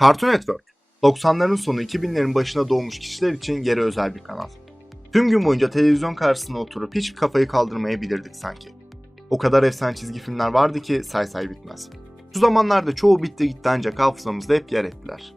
Cartoon Network, 90'ların sonu 2000'lerin başına doğmuş kişiler için yere özel bir kanal. Tüm gün boyunca televizyon karşısına oturup hiç kafayı kaldırmayabilirdik sanki. O kadar efsane çizgi filmler vardı ki say say bitmez. Şu zamanlarda çoğu bitti gitti ancak hafızamızda hep yer ettiler.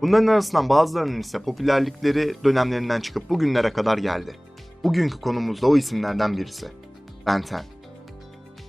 Bunların arasından bazılarının ise popülerlikleri dönemlerinden çıkıp bugünlere kadar geldi. Bugünkü konumuz da o isimlerden birisi. Ben 10.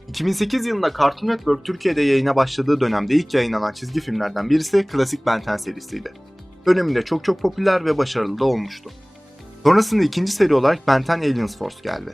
2008 yılında Cartoon Network Türkiye'de yayına başladığı dönemde ilk yayınlanan çizgi filmlerden birisi klasik Ben 10 serisiydi. Döneminde çok çok popüler ve başarılı da olmuştu. Sonrasında ikinci seri olarak Ben 10 Aliens Force geldi.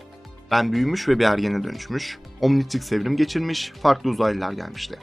Ben büyümüş ve bir ergene dönüşmüş, Omnitrix evrim geçirmiş, farklı uzaylılar gelmişti.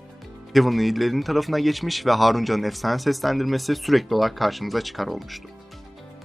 Kevin Neal'lerin tarafına geçmiş ve Harun Can'ın efsane seslendirmesi sürekli olarak karşımıza çıkar olmuştu.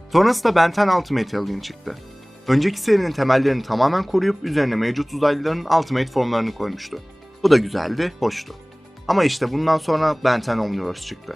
Sonrasında Ben 10 Ultimate Alien çıktı. Önceki serinin temellerini tamamen koruyup üzerine mevcut uzaylıların Ultimate formlarını koymuştu. Bu da güzeldi, hoştu. Ama işte bundan sonra Ben 10 Omniverse çıktı.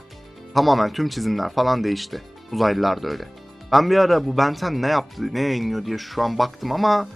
Tamamen tüm çizimler falan değişti. Uzaylılar da öyle. Ben bir ara bu Ben 10 ne yaptı, ne yayınlıyor diye şu an baktım ama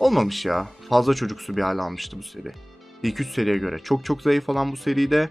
olmamış ya. Fazla çocuksu bir hal almıştı bu seri. İlk 3 seriye göre çok çok zayıf olan bu seride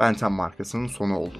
Ben 10 markasının sonu oldu.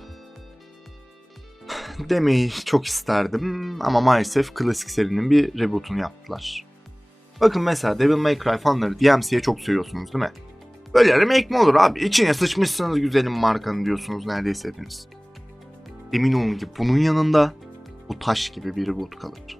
Demeyi çok isterdim ama maalesef klasik serinin bir rebootunu yaptılar. Bakın mesela Devil May Cry fanları DMC'ye çok seviyorsunuz değil mi? Böyle remake mi olur abi? İçine sıçmışsınız güzelim markanın diyorsunuz neredeyse hepiniz. Emin olun ki bunun yanında bu taş gibi bir reboot kalır.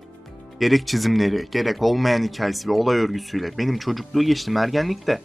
Gerek çizimleri, gerek olmayan hikayesi ve olay örgüsüyle benim çocukluğu geçtim ergenlikte.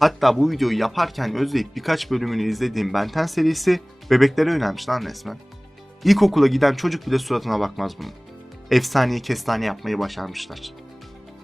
Hatta bu videoyu yaparken özleyip birkaç bölümünü izlediğim Ben 10 serisi bebeklere yönelmiş lan resmen. İlkokula giden çocuk bile suratına bakmaz bunun. Efsaneyi kestane yapmayı başarmışlar.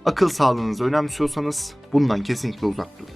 Akıl sağlığınızı önemsiyorsanız bundan kesinlikle uzak durun.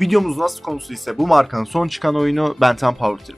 Videomuz nasıl konusu ise bu markanın son çıkan oyunu Ben 10 Power Trip.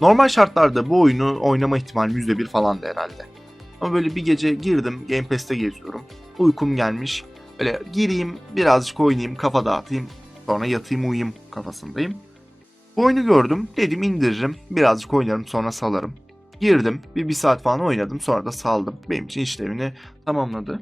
Normal şartlarda bu oyunu oynama ihtimalim %1 falandı herhalde. Ama böyle bir gece girdim Game Pass'te geziyorum. Uykum gelmiş. Böyle gireyim birazcık oynayayım kafa dağıtayım. Sonra yatayım uyuyayım kafasındayım. Oyunu gördüm. Dedim indiririm. Birazcık oynarım sonra salarım. Girdim. Bir, bir saat falan oynadım. Sonra da saldım. Benim için işlevini tamamladı.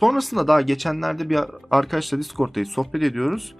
Sonrasında daha geçenlerde bir arkadaşla Discord'dayız. Sohbet ediyoruz.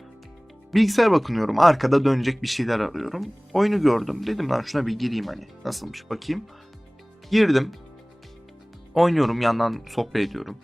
Bilgisayar bakınıyorum. Arkada dönecek bir şeyler arıyorum. Oyunu gördüm. Dedim lan şuna bir gireyim hani. Nasılmış bakayım. Girdim. Oynuyorum yandan sohbet ediyorum.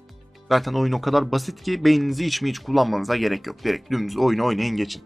Zaten oyun o kadar basit ki beyninizi hiç mi hiç kullanmanıza gerek yok. Direkt dümdüz oyunu oynayın geçin.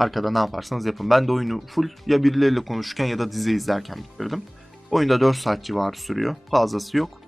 Arkada ne yaparsanız yapın. Ben de oyunu full ya birileriyle konuşurken ya da dizi izlerken bitirdim. Oyunda 4 saat civarı sürüyor. Fazlası yok.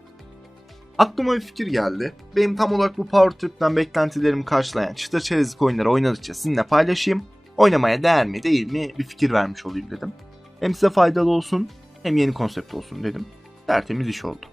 Aklıma bir fikir geldi. Benim tam olarak bu Power Trip'ten beklentilerimi karşılayan çıtır çerezlik oyunları oynadıkça sizinle paylaşayım. Oynamaya değer mi değil mi bir fikir vermiş olayım dedim. Hem size faydalı olsun hem yeni konsept olsun dedim. Tertemiz iş oldu.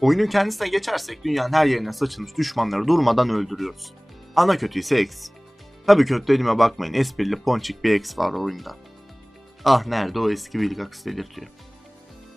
Oyunun kendisine geçersek dünyanın her yerine saçılmış düşmanları durmadan öldürüyoruz. Ana kötü ise X. Tabii kötü dediğime bakmayın esprili ponçik bir X var oyunda. Ah nerede o eski Vilgax delirtiyor.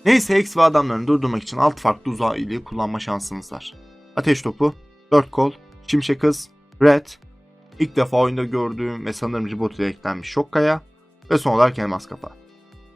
Neyse X ve adamlarını durdurmak için alt farklı uzaylıyı kullanma şansınız var. Ateş topu, dört kol, şimşek hız, red, ilk defa oyunda gördüğüm ve sanırım Djibouti ile eklenmiş Şokkaya ve son olarak elmas kafa.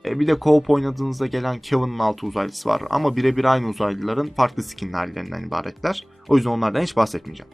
E bir de co-op oynadığınızda gelen Kevin'ın altı uzaylısı var ama birebir aynı uzaylıların farklı skin hallerinden ibaretler. O yüzden onlardan hiç bahsetmeyeceğim.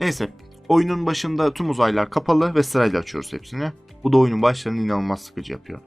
Neyse oyunun başında tüm uzaylılar kapalı ve sırayla açıyoruz hepsini. Bu da oyunun başlarını inanılmaz sıkıcı yapıyor.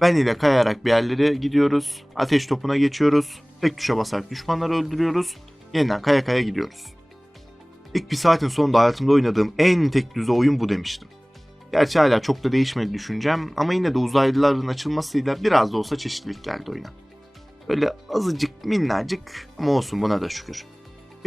Ben ile kayarak bir yerlere gidiyoruz. Ateş topuna geçiyoruz. Tek tuşa basarak düşmanları öldürüyoruz. Yeniden kaya kaya gidiyoruz. İlk bir saatin sonunda hayatımda oynadığım en tek düze oyun bu demiştim. Gerçi hala çok da değişmedi düşüncem ama yine de uzaylıların açılmasıyla biraz da olsa çeşitlilik geldi oyuna. Böyle azıcık minnacık ama olsun buna da şükür.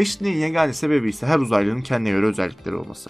Çeşitliliğin yegane sebebi ise her uzaylının kendine göre özellikleri olması.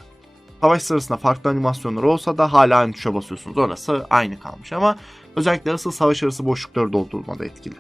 Savaş sırasında farklı animasyonlar olsa da hala aynı tuşa basıyorsunuz. Orası aynı kalmış ama özellikle asıl savaş arası boşlukları doldurmada etkili.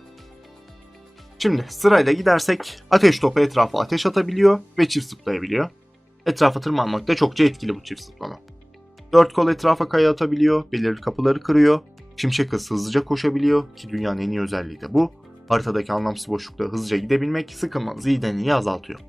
Şimdi sırayla gidersek ateş topu etrafa ateş atabiliyor ve çift zıplayabiliyor. Etrafa tırmanmakta çokça etkili bu çift zıplama. Dört kol etrafa kaya atabiliyor, belirli kapıları kırıyor, şimşek hız hızlıca koşabiliyor ki dünyanın en iyi özelliği de bu. Haritadaki anlamsız boşlukta hızlıca gidebilmek sıkılmanızı iyiden iyi azaltıyor.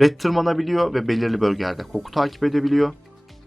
Red tırmanabiliyor ve belirli bölgelerde koku takip edebiliyor.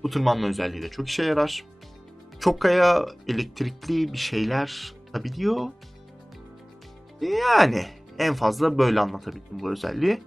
Bu tırmanma özelliği de çok işe yarar. Çok kaya elektrikli bir şeyler atabiliyor. Yani en fazla böyle anlatabildim bu özelliği.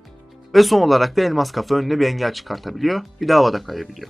Ve son olarak da elmas kafa önüne bir engel çıkartabiliyor. Bir de havada kayabiliyor.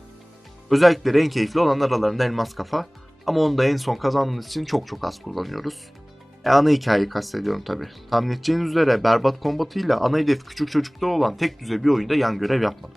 Özellikle en keyifli olan aralarında elmas kafa. Ama onu da en son kazandığımız için çok çok az kullanıyoruz. E, ana hikayeyi kastediyorum tabi. Tahmin edeceğiniz üzere berbat kombatıyla ana hedef küçük çocukta olan tek düze bir oyunda yan görev yapmadım.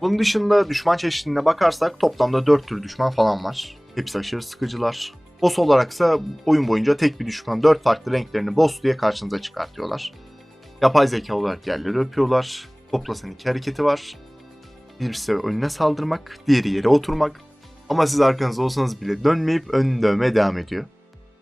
Bunun dışında düşman çeşitliliğine bakarsak toplamda 4 tür düşman falan var. Hepsi aşırı sıkıcılar. Boss olaraksa oyun boyunca tek bir düşman 4 farklı renklerini boss diye karşınıza çıkartıyorlar. Yapay zeka olarak yerleri öpüyorlar. Toplasan iki hareketi var. Birisi önüne saldırmak, diğeri yere oturmak. Ama siz arkanızda olsanız bile dönmeyip ön dövmeye devam ediyor.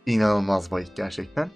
İnanılmaz bayık gerçekten.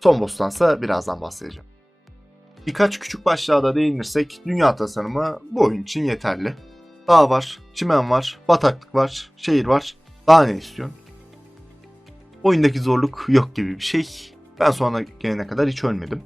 Son boss'tansa birazdan bahsedeceğim. Birkaç küçük başlığa da değinirsek dünya tasarımı bu oyun için yeterli. Dağ var, çimen var, bataklık var, şehir var. Daha ne istiyorsun? Oyundaki zorluk yok gibi bir şey. Ben sonra gelene kadar hiç ölmedim.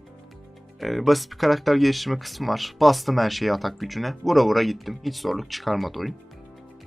Ee, basit bir karakter geliştirme kısmı var. Bastım her şeyi atak gücüne. Vura vura gittim. Hiç zorluk çıkarmadı oyun.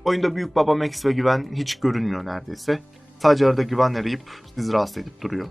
Oyunda Büyük Baba Max ve Güven hiç görünmüyor neredeyse. Sadece arada Güven arayıp sizi rahatsız edip duruyor.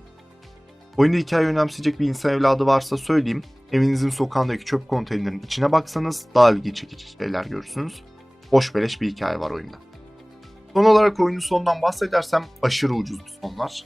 Oyunda hikaye önemseyecek bir insan evladı varsa söyleyeyim. Evinizin sokağındaki çöp konteynerinin içine baksanız daha ilgi çekici şeyler görürsünüz. Boş beleş bir hikaye var oyunda. Son olarak oyunun sonundan bahsedersem aşırı ucuz bir son var.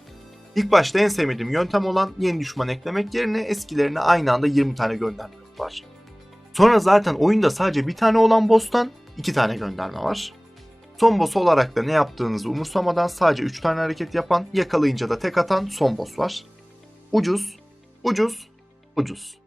İlk başta en sevmediğim yöntem olan yeni düşman eklemek yerine eskilerine aynı anda 20 tane gönderme var. Sonra zaten oyunda sadece bir tane olan boss'tan 2 tane gönderme var. Son boss olarak da ne yaptığınızı umursamadan sadece 3 tane hareket yapan, yakalayınca da tek atan son boss var. Ucuz, ucuz, ucuz.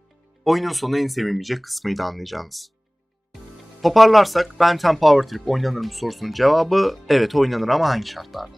Oyunun sonu en sevilmeyecek kısmıydı anlayacağınız. Toparlarsak Benten Power Trip oynanır mı sorusunun cevabı evet oynanır ama hangi şartlarda?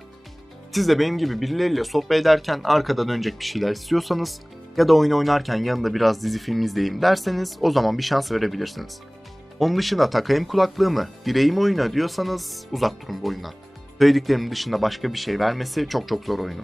Siz de benim gibi birileriyle sohbet ederken arkada dönecek bir şeyler istiyorsanız ya da oyun oynarken yanında biraz dizi film izleyeyim derseniz o zaman bir şans verebilirsiniz. Onun dışında takayım kulaklığımı, gireyim oyuna diyorsanız uzak durun bu oyundan. Söylediklerimin dışında başka bir şey vermesi çok çok zor oyunu.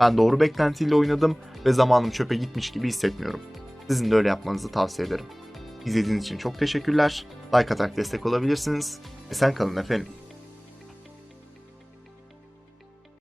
Ben doğru beklentiyle oynadım ve zamanım çöpe gitmiş gibi hissetmiyorum. Sizin de öyle yapmanızı tavsiye ederim. İzlediğiniz için çok teşekkürler. Like atarak destek olabilirsiniz. Esen kalın efendim.